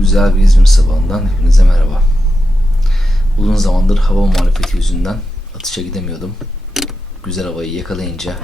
Güzel bir İzmir sabahından hepinize merhaba. Uzun zamandır hava muhalefeti yüzünden atışa gidemiyordum. Güzel havayı yakalayınca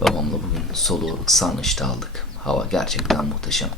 babamla bugün solu sarnıçta aldık. Hava gerçekten muhteşem.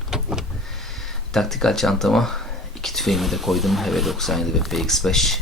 Taktikal çantama iki tüfeğimi de koydum. HV97 ve PX5.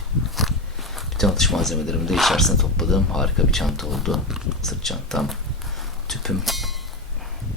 Bütün atış malzemelerimi de içerisine topladığım harika bir çanta oldu. Sırt çantam, tüpüm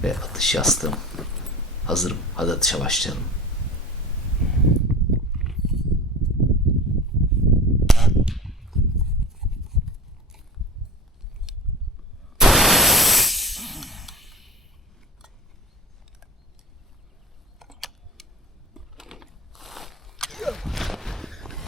ve atış yastığım. Hazırım. Hadi atışa başlayalım.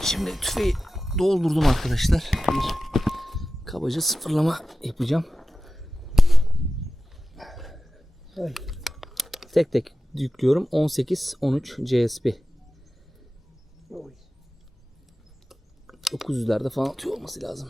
Şimdi tüfeği doldurdum arkadaşlar. Bir kabaca sıfırlama yapacağım. Tek tek yüklüyorum. 18 13 CSP. 900'lerde falan atıyor olması lazım.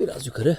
Biraz yukarı.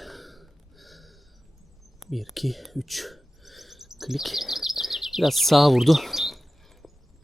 1 2 3 klik. Biraz sağa vurdu.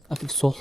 Hafif sol.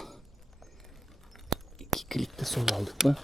İki klik de sol aldık mı?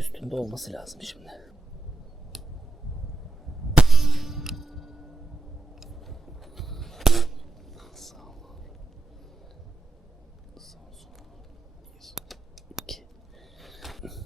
Üstünde olması lazım şimdi.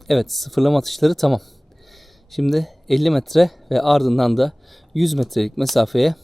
Evet sıfırlama atışları tamam. Şimdi 50 metre ve ardından da 100 metrelik mesafeye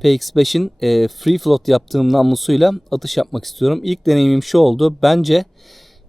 PX5'in e, free float yaptığım namlusuyla atış yapmak istiyorum. İlk deneyimim şu oldu. Bence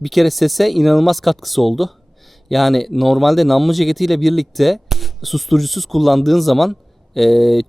bir kere sese inanılmaz katkısı oldu. Yani normalde namlu ceketiyle birlikte susturucusuz kullandığın zaman e,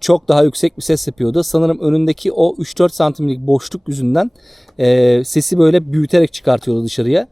çok daha yüksek bir ses yapıyordu. Sanırım önündeki o 3-4 santimlik boşluk yüzünden e, sesi böyle büyüterek çıkartıyordu dışarıya.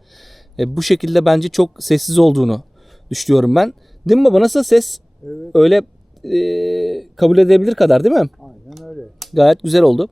E, bu şekilde bence çok sessiz olduğunu düşünüyorum ben. Değil mi baba? Nasıl ses? Evet. Öyle e, kabul edilebilir kadar değil mi? Aynen öyle. Gayet güzel oldu.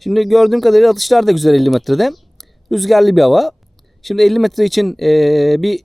Şimdi gördüğüm kadarıyla atışlar da güzel 50 metrede. Rüzgarlı bir hava. Şimdi 50 metre için e, bir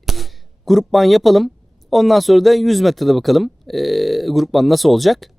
grupman yapalım. Ondan sonra da 100 metrede bakalım e, grupman nasıl olacak.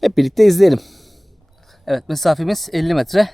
Hep birlikte izleyelim. Evet mesafemiz 50 metre.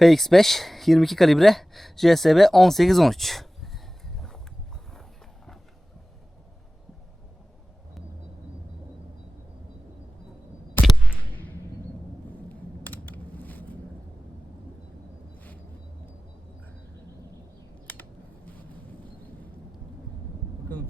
PX5 22 kalibre CSB 18-13.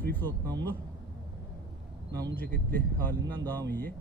Free float namlu. Namlu ceketli halinden daha mı iyi?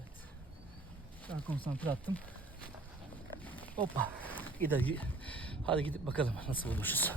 Evet. Daha konsantre attım. Hoppa. Hadi, hadi gidip bakalım nasıl bulmuşuz.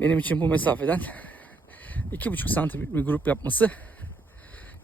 Benim için bu mesafeden 2,5 santimlik bir grup yapması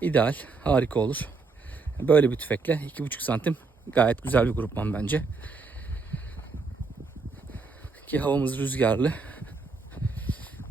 ideal, harika olur. Böyle bir tüfekle 2,5 santim gayet güzel bir grupman bence. Ki havamız rüzgarlı.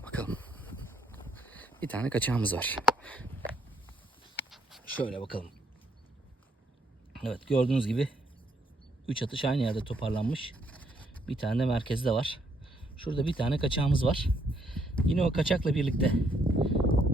Bakalım. Bir tane kaçağımız var. Şöyle bakalım. Evet gördüğünüz gibi 3 atış aynı yerde toparlanmış. Bir tane de merkezde var. Şurada bir tane kaçağımız var. Yine o kaçakla birlikte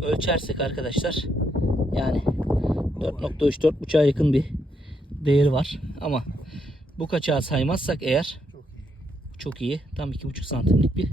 ölçersek arkadaşlar yani 4.3 4.5'a yakın bir değeri var. Ama bu kaçağı saymazsak eğer Çok iyi. çok iyi. Tam 2.5 santimlik bir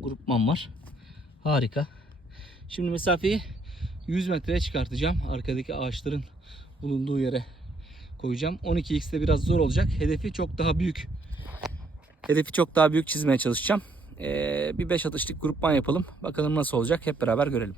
grupman var. Harika. Şimdi mesafeyi 100 metreye çıkartacağım. Arkadaki ağaçların bulunduğu yere koyacağım. 12x'te biraz zor olacak. Hedefi çok daha büyük. Hedefi çok daha büyük çizmeye çalışacağım. Ee, bir 5 atışlık grupman yapalım. Bakalım nasıl olacak. Hep beraber görelim.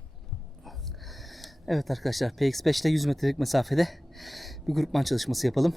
Evet arkadaşlar PX5'te 100 metrelik mesafede bir grupman çalışması yapalım.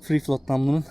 Free float namlunun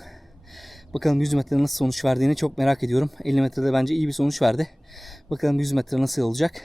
bakalım 100 metrede nasıl sonuç verdiğini çok merak ediyorum. 50 metrede bence iyi bir sonuç verdi. Bakalım 100 metre nasıl olacak.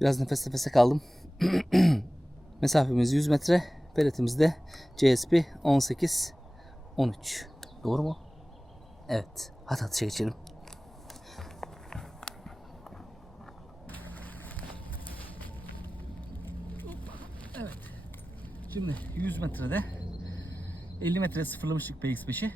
Biraz nefes nefese kaldım. Mesafemiz 100 metre. Peletimiz de CSP 18 13. Doğru mu? Evet. Hadi atışa geçelim. Evet. Şimdi 100 metrede 50 metre sıfırlamıştık PX5'i.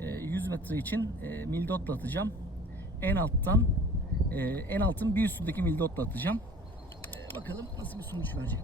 Ee, 100 metre için e, mildotla atacağım. En alttan e, en altın bir üstündeki mildotla atacağım. Ee, bakalım nasıl bir sonuç verecek.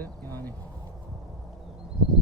De yani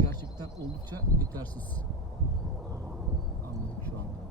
gerçekten oldukça yetersiz. Anladım şu anda.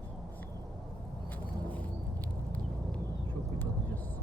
Çok kötü atacağız.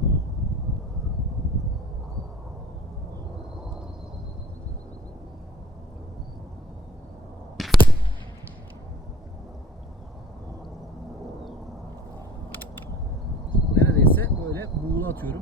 Neredeyse böyle buğulu atıyorum.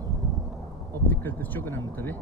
Optik kalitesi çok önemli tabi.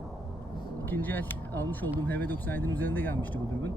İkinci el almış olduğum HV97'nin üzerinde gelmişti bu dürbün.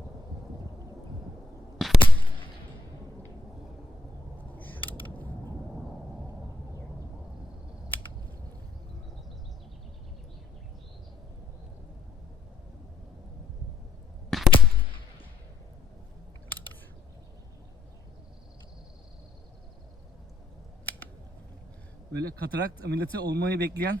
Böyle katarakt ameliyatı olmayı bekleyen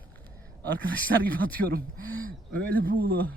arkadaşlar gibi atıyorum. Öyle buğulu.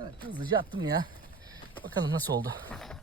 Evet hızlıca attım ya. Bakalım nasıl oldu.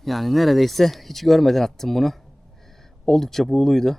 Yani neredeyse hiç görmeden attım bunu. Oldukça buğuluydu.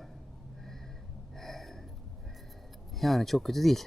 Yani çok kötü değil.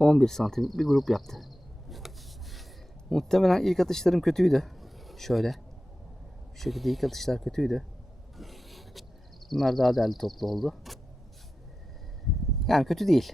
11 santim bir grup yaptı. Muhtemelen ilk atışlarım kötüydü. Şöyle. Şu şekilde ilk atışlar kötüydü. Bunlar daha değerli toplu oldu. Yani kötü değil.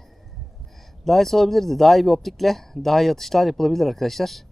Daha iyisi olabilirdi. Daha iyi bir optikle daha iyi atışlar yapılabilir arkadaşlar.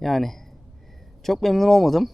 Yani çok memnun olmadım.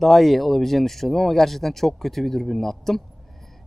Daha iyi olabileceğini düşünüyordum ama gerçekten çok kötü bir dürbünle attım.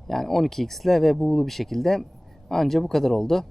Yani 12x ile ve buğulu bir şekilde anca bu kadar oldu.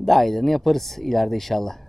Daha iyilerini yaparız ileride inşallah.